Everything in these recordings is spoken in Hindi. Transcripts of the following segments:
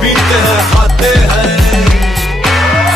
पीते हैं खाते हैं।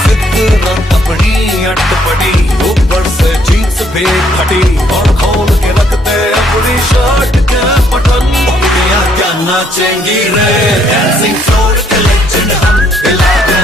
फितरत अपनी अटपटी, ऊपर से जीन्स भी फटी और खोल के रखते अपनी शर्ट के बटन दुनिया क्या नाचेंगी रे? डांसिंग फ्लोर के लेजेंड हम, इलाके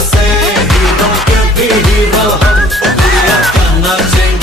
से। हीरो के भी हीरो हम, दुनिया क्या नाचेंगी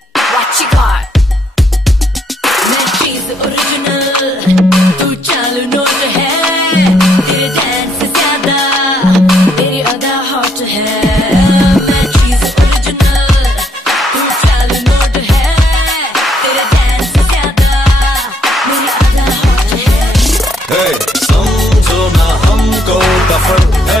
समझो ना हमको कफन है